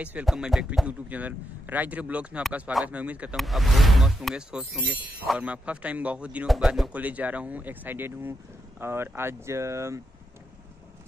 Guys welcome my back to YouTube channel Rajdhir blogs में आपका स्वागत मैं उम्मीद करता हूँ आप बहुत मस्त होंगे, स्वस्थ होंगे। और मैं फ़र्स्ट टाइम बहुत दिनों के बाद मैं कॉलेज जा रहा हूँ एक्साइटेड हूँ। और आज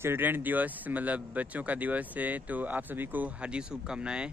चिल्ड्रन दिवस मतलब बच्चों का दिवस है तो आप सभी को हार्दिक शुभकामनाएँ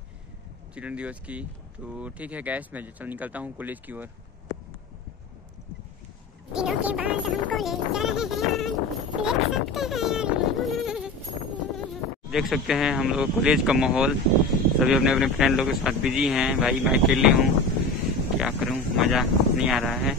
चिल्ड्रेन दिवस की। तो ठीक है गैस मैं चल निकलता हूँ कॉलेज की ओर दिनों के बाद हम कॉलेज जा रहे हैं देख सकते हैं हम लोग कॉलेज का माहौल। सभी अपने अपने फ्रेंड लोगों के साथ बिज़ी हैं। भाई, मैं अकेले हूँ। क्या करूँ? मज़ा नहीं आ रहा है।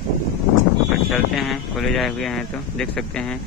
पर चलते हैं। कॉलेज आए हुए हैं तो देख सकते हैं।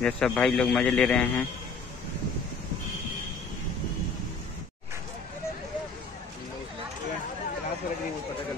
जब सब भाई लोग मज़े ले रहे हैं।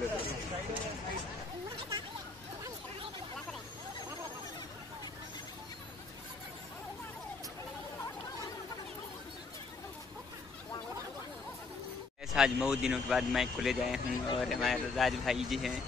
ऐसा आज बहुत दिनों के बाद मैं कॉलेज आया हूँ और हमारे राज भाई जी हैं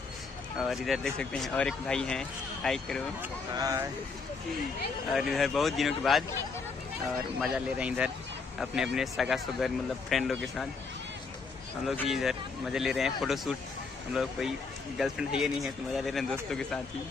और इधर देख सकते हैं, और एक भाई हैं। हाई करो। और इधर बहुत दिनों के बाद और मज़ा ले रहे हैं इधर अपने अपने सगा सुगर मतलब फ्रेंड लोग के साथ। हम लोग भी इधर मज़े ले रहे हैं फ़ोटो शूट हम लोग कोई गर्लफ्रेंड है ये नहीं है तो मज़ा ले रहे हैं दोस्तों के साथ ही।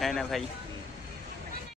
है ना भाई?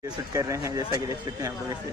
शूट कर रहे हैं, जैसा कि देख सकते हैं आप लोग। ऐसे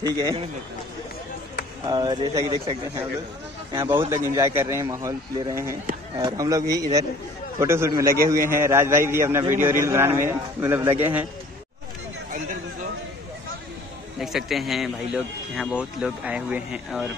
ठीक है। और जैसा कि देख सकते हैं हम लोग। यहाँ बहुत लोग एंजॉय कर रहे हैं, माहौल ले रहे हैं। और हम लोग भी इधर फ़ोटो शूट में लगे हुए हैं। राज भाई भी अपना वीडियो रील बनाने में मतलब लगे हैं। देख सकते हैं भाई लोग, यहाँ बहुत लोग आए हुए हैं और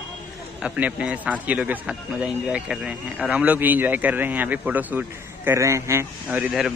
अपने अपने साथी लोग के साथ मज़ा एंजॉय कर रहे हैं। और हम लोग भी इंजॉय कर रहे हैं, यहाँ पे फ़ोटो शूट कर रहे हैं और इधर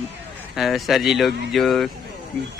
सर जी लोग जो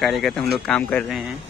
कार्यकर्ता हम लोग काम कर रहे हैं।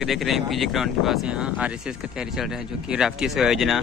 देख रहे हैं पीजी ग्राउंड के पास यहाँ आरएसएस का तैयारी चल रहा है, जो कि राष्ट्रीय सेवा योजना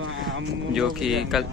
जो कि कल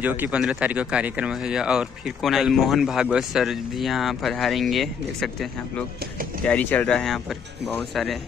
जो कि पंद्रह तारीख का कार्यक्रम है और फिर कौन मोहन भागवत सर भी यहाँ पधारेंगे, देख सकते हैं आप लोग। तैयारी चल रहा है यहाँ पर, बहुत सारे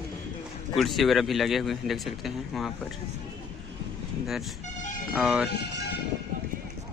कुर्सी वगैरह भी लगे हुए हैं, देख सकते हैं वहाँ पर। इधर और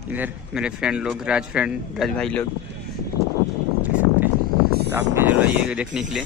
इधर मेरे फ्रेंड लोग, राज फ्रेंड, राज भाई लोग, देख सकते हैं। तो आप भी ज़रूर आइएगा देखने के लिए।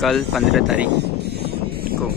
कल पंद्रह तारीख को।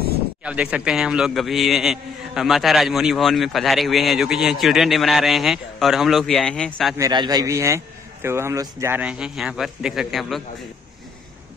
आप देख सकते हैं, हम लोग अभी माता राजमोहनी भवन में पधारे हुए हैं, जो कि चिल्ड्रन डे मना रहे हैं, और हम लोग भी आए हैं, साथ में राज भाई भी हैं तो हम लोग जा रहे हैं यहाँ पर, देख सकते हैं हम लोग।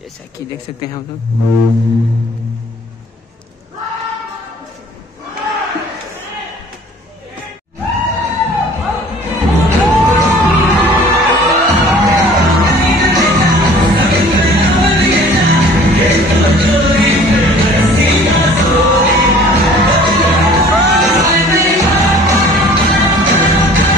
जैसा कि देख सकते हैं हम लोग।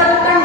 Thank you.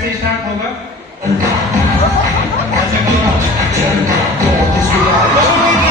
से स्टार्ट होगा। अच्छा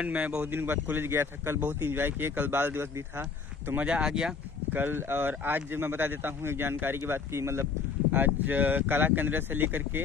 फ्रेंड मैं बहुत दिन बाद कॉलेज गया था। कल बहुत इंजॉय किए, कल बाल दिवस भी था तो मज़ा आ गया। कल और आज मैं बता देता हूँ एक जानकारी की बात की मतलब आज कला केंद्र से लेकर के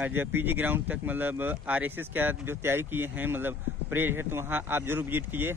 आज पीजी ग्राउंड तक मतलब आरएसएस का जो तैयारी किए हैं मतलब परेड है तो वहाँ आप ज़रूर विज़िट कीजिए।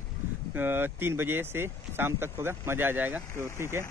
तीन बजे से शाम तक होगा, मज़ा आ जाएगा तो ठीक है।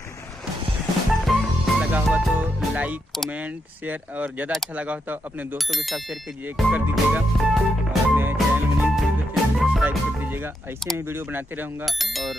लगा हुआ तो लाइक कमेंट शेयर और ज़्यादा अच्छा लगा हो तो अपने दोस्तों के साथ शेयर कीजिए, कर दीजिएगा। ऐसे में वीडियो बनाते रहूँगा और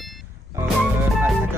अच्छा अच्छा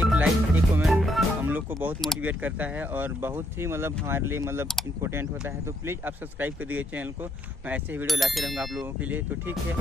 एक लाइक एक कमेंट हम लोग को बहुत मोटिवेट करता है और बहुत ही मतलब हमारे लिए मतलब इंपॉर्टेंट होता है। तो प्लीज़ आप सब्सक्राइब कर दीजिए चैनल को। मैं ऐसे ही वीडियो लाते रहूँगा आप लोगों के लिए। तो ठीक है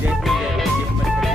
जय जय